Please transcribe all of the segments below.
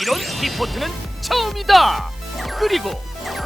이런 디포트는 처음이다. 그리고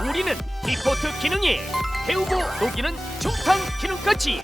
우리는 디포트 기능이 데우고 녹이는 중탕 기능까지.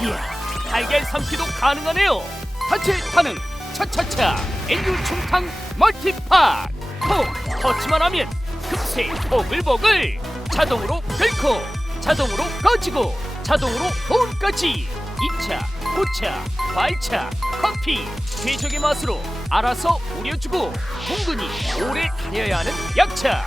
이야, 달걀 삶기도 가능하네요. 단체 타능 차차차 NU 중탕 멀티팟. 톡 터치만 하면 급세 보글보글 자동으로 끓고 자동으로 꺼지고 자동으로 보온까지 2차, 5차, 과일차, 커피. 최적의 맛으로 알아서 우려주고 동근이 오래 다녀야 하는 약차.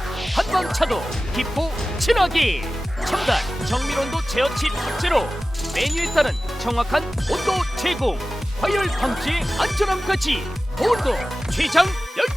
한방차도 기포 친하게. 첨단 정밀온도 제어치 탑재로 메뉴에 따른 정확한 온도 제공 화열 방지의 안전함까지 온도 최장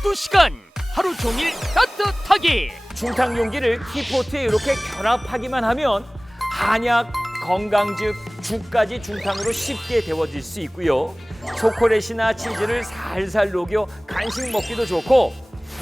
12시간. 하루 종일 따뜻하게. 중탕 용기를 티포트에 이렇게 결합하기만 하면 한약, 건강즙, 죽까지 중탕으로 쉽게 데워질 수 있고요. 초콜릿이나 치즈를 살살 녹여 간식 먹기도 좋고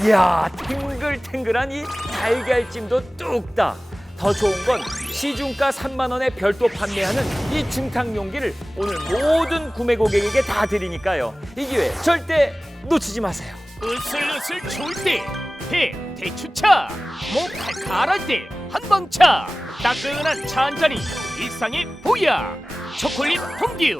이야 탱글탱글한 이 달걀찜도 뚝딱 더 좋은 건 시중가 3만 원에 별도 판매하는 이 중탕 용기를 오늘 모든 구매 고객에게 다 드리니까요. 이 기회 절대 놓치지 마세요. 으슬으슬 좋을 때 배, 대추차 목 칼칼할 때 한방차. 따끈한 차 한 잔이 일상의 보약. 초콜릿 퐁듀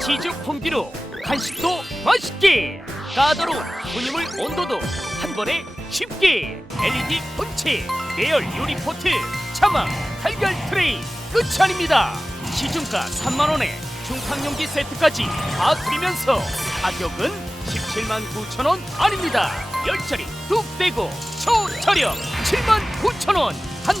치즈 퐁듀로 간식도 맛있게. 까다로운 분유물 온도도 한 번에 쉽게. LED 본체 내열 요리 포트 차망 달걀 트레이. 끝이 아닙니다. 시중가 3만 원에 중탕용기 세트까지 다 드리면서 가격은 17만 9천 원 아닙니다. 열짜리 뚝 떼고 초저렴 7만 9천 원. 한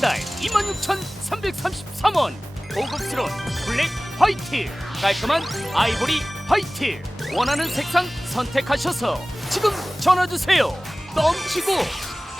달 26,333원. 고급스러운 블랙 화이트, 깔끔한 아이보리 화이트. 원하는 색상 선택하셔서 지금 전화 주세요. 넘치고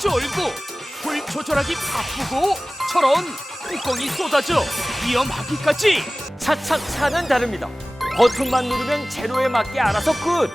쫄고 불 조절하기 바쁘고 저런 뚜껑이 쏟아져 위험하기까지. 차차차는 다릅니다. 버튼만 누르면 제로에 맞게 알아서 끝.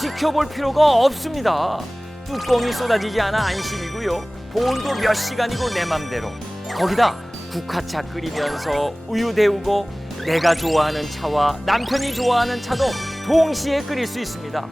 지켜볼 필요가 없습니다. 뚜껑이 쏟아지지 않아 안심이고요. 보온도 몇 시간이고 내 맘대로. 거기다 국화차 끓이면서 우유 데우고 내가 좋아하는 차와 남편이 좋아하는 차도 동시에 끓일 수 있습니다.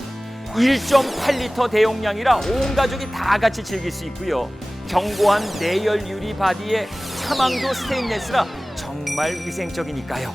1.8리터 대용량이라 온 가족이 다 같이 즐길 수 있고요. 견고한 내열 유리 바디에 차망도 스테인레스라 정말 위생적이니까요.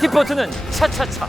디포트는 차차차,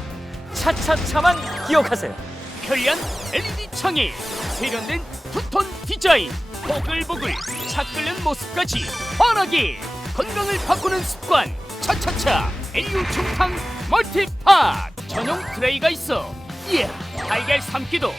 차차차만 기억하세요. 편리한 LED 창에 세련된 투톤 디자인 보글보글 차 끓는 모습까지 환하게 건강을 바꾸는 습관. 차차차 NU 중탕 멀티팟. 전용 트레이가 있어. 이야 달걀 삶기도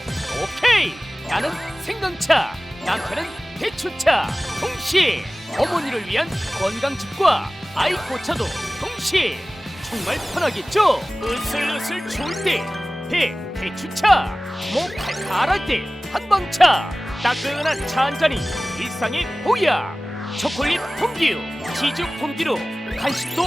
오케이. 나는 생강차 남편은 대추차. 동시에 어머니를 위한 건강즙과 아이 고차도 동시에. 정말 편하겠죠? 으슬으슬 좋을 때 배, 대추차 목 칼칼할 때 한방차 따끈한 차 한 잔이 일상의 보약 초콜릿 퐁듀 치즈 퐁듀로 간식도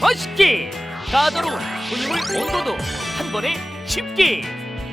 맛있게. 까다로운 분유물 온도도 한 번에 쉽게.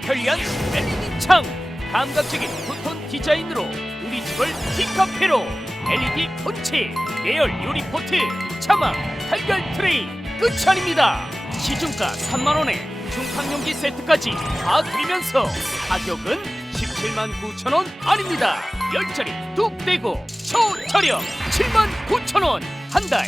편리한 LED 창 감각적인 투톤 디자인으로 우리 집을 티카페로. LED 본체 내열 요리 포트 차망 달걀 트레이 끝이 아닙니다. 시중가 3만원에 중탕용기 세트까지 다 드리면서 가격은 17만 9천 원 아닙니다. 열짜리 뚝 떼고 초저렴 7만 9천 원. 한 달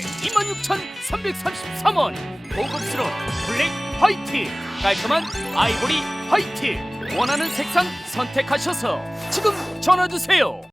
26,333원. 고급스러운 블랙 화이트, 깔끔한 아이보리 화이트. 원하는 색상 선택하셔서 지금 전화 주세요.